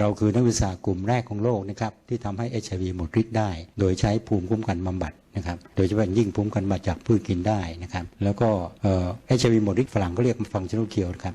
เราคือนักวิทยากลุ่มแรกของโลกนะครับที่ทำให้ HIV หมดฤทธิ์ได้ โดยใช้ภูมิคุ้มกันบำบัดนะครับโดยเฉพาะยิ่งภูมิคุ้มกันมาจากพืชกินได้นะครับ แล้วก็เอ่อ HIV หมดฤทธิ์ฝรั่งก็เรียกฟังชั่น a ลเคียวครับ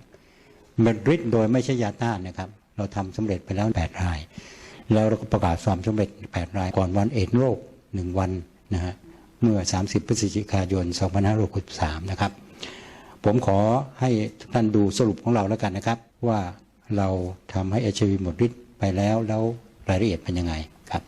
หมดฤทธิ์โดยไม่ใช่ยาต้านนะครับ เราทำสำเร็จไปแล้ว8ราย แล้วเราก็ประกาศความสำเร็จ8รายก่อนวันเอดโรค1 วันนะฮะเมื่อ 30 พฤศจิกายน 2563 นะครับ ผมขอให้ท่านดูสรุปของเราแล้วกันนะครับ ว่า เราทำให้เอชวีหมดฤทธิ์ไปแล้วแล้วรายละเอียดเป็นยังไงครับ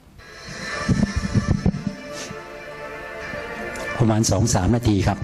ประมาณสองสามนาทีครับ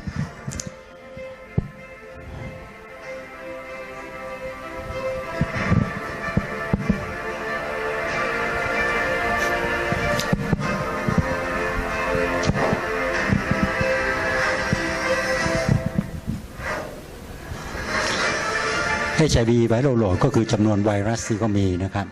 HIV ไวรัลโหลดก็คือจำนวนไวรัสที่ก็มีนะครับ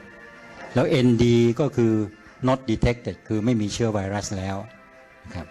แล้ว ND ก็คือ not detected คือไม่มีเชื้อไวรัสแล้วนะครับ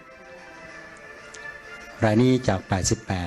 รายนี้จาก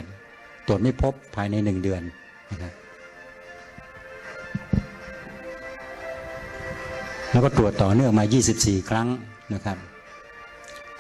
88 ตรวจไม่พบภายใน 1 เดือนนะครับแล้วก็ตรวจต่อเนื่องมา 24 ครั้งนะครับ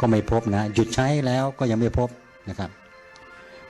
ก็ไม่พบนะ หยุดใช้แล้วก็ยังไม่พบนะครับ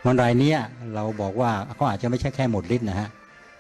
วันรายนี้เราบอกว่าเขาอาจจะไม่ใช่แค่หมดฤทธิ์นะฮะ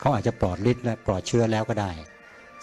เขาอาจจะปลอดฤทธิ์และปลอดเชื้อแล้วก็ได้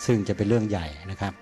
ซึ่งจะเป็นเรื่องใหญ่นะครับ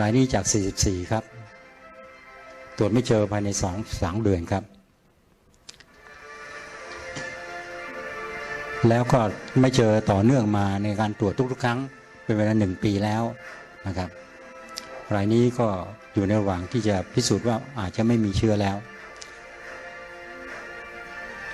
รายนี้จาก 44 ครับ ตรวจไม่เจอภายใน2 2เดือนครับ แล้วก็ไม่เจอต่อเนื่องมาในการตรวจทุกๆ ครั้ง เป็นเวลาหนึ่งปีแล้วนะครับ รายนี้ก็อยู่ในระหว่างที่จะพิสูจน์ว่าอาจจะไม่มีเชื้อแล้ว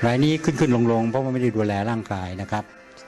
รายนี้ขึ้นขึ้นลงลงเพราะว่าไม่ได้ดูแลร่างกายนะครับ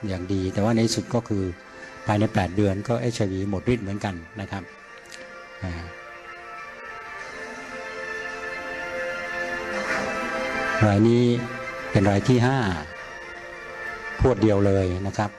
อย่างดี แต่ว่าในที่สุดก็คือภายใน 8 เดือนก็เอชวีหมดฤทธิ์เหมือนกันนะครับรายนี้เป็นรายที่ 5 พวดเดียวเลยนะครับ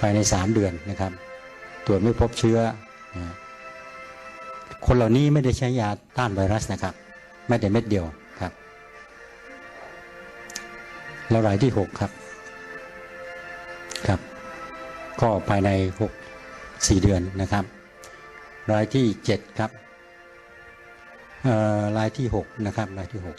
ภายใน 3 เดือนนะครับ ตรวจไม่พบเชื้อ คนเหล่านี้ไม่ได้ใช้ยาต้านไวรัสนะครับ ไม่แต่เม็ดเดียว แล้วรายที่6ครับครับ ก็ภายใน6 4เดือนนะครับ รายที่7ครับเอ่อรายที่6นะครับรายที่6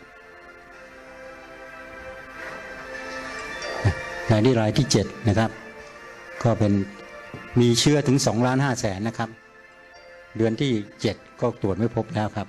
รายนี้รายที่7นะครับ ก็เป็นมีเชื้อถึง2ล้าน5แสนนะครับ เดือนที่7ก็ตรวจไม่พบแล้วครับ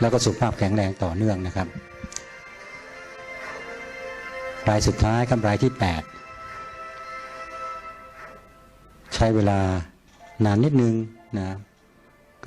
แล้วก็สุขภาพแข็งแรงต่อเนื่องนะครับ รายสุดท้ายครับรายที่ 8 ใช้เวลานานนิดนึงนะ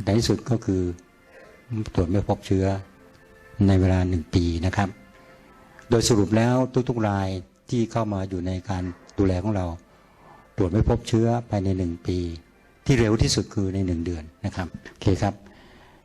ในที่สุดก็คือตรวจไม่พบเชื้อในเวลาหนึ่งปีนะครับ โดยสรุปแล้วทุกๆรายที่เข้ามาอยู่ในการดูแลของเรา ตรวจไม่พบเชื้อภายในหนึ่งปี ที่เร็วที่สุดคือในหนึ่งเดือนนะครับโอเคครับ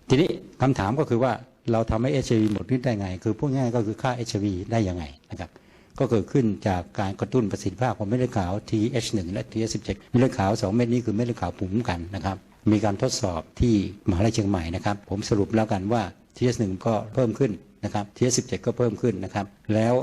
ทีนี้คำถามก็คือว่าเราทำให้ HIV หมดฤทธิ์ได้ไง คือพูดง่ายก็คือค่า HIV ได้ยังไงนะครับ ก็เกิดขึ้นจากการกระตุ้นประสิทธิภาพของเม็ดเลือดขาว TH1 และ TH17 เม็ดเลือดขาว 2 เม็ดนี้คือเม็ดเลือดขาวปุ่มกันนะครับมีการทดสอบที่มหาลัยเชียงใหม่นะครับผมสรุปแล้วกันว่า TH1 ก็เพิ่มขึ้นนะครับ TH17 ก็เพิ่มขึ้นนะครับแล้ว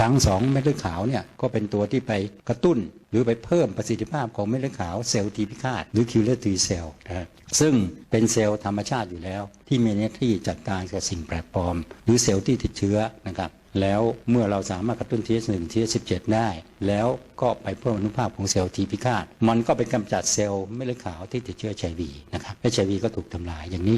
ทั้งสองเม็ดเลือดขาวเนี่ยก็เป็นตัวที่ไปกระตุ้น หรือไปเพิ่มประสิทธิภาพของเม็ดเลือดขาวเซลล์ทีพิฆาตหรือ killer T cell นะฮะซึ่งเป็นเซลล์ธรรมชาติอยู่แล้ว ที่มีหน้าที่จัดการกับสิ่งแปลกปลอม หรือเซลล์ที่ติดเชื้อนะครับแล้วเมื่อเราสามารถกระตุ้น TH1 TH17 ได้ แล้วก็ไปเพิ่มอนุภาพของเซลล์ทีพิฆาต มันก็ไปกำจัดเซลล์เม็ดเลือดขาวที่ติดเชื้อ HIV นะครับ HIV ก็ถูกทำลายอย่างนี้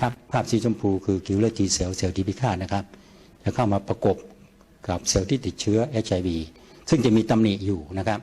ครับ ภาพสีชมพูคือ killer T cell เซลล์ทีพิฆาตนะครับจะเข้ามาประกบกับเซลล์ที่ติดเชื้อ HIV ซึ่งจะมีตำหนิอยู่นะครับ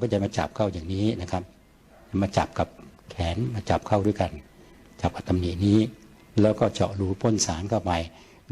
ก็จะมาจับเข้าอย่างนี้นะครับ มาจับกับแขนมาจับเข้าด้วยกัน จับกับตำหนินี้ แล้วก็เจาะรูพ่นสารเข้าไป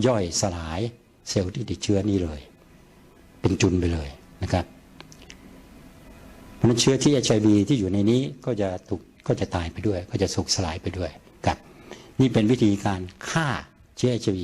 ย่อยสลายเซลล์ที่ติดเชื้อนี้เลย เป็นจุนไปเลยนะครับเพราะฉะนั้นเชื้อที่ HIV ที่อยู่ในนี้ก็จะถูกก็จะตายไปด้วย ก็จะสุกสลายไปด้วยครับ นี่เป็นวิธีการฆ่าเชื้อ HIV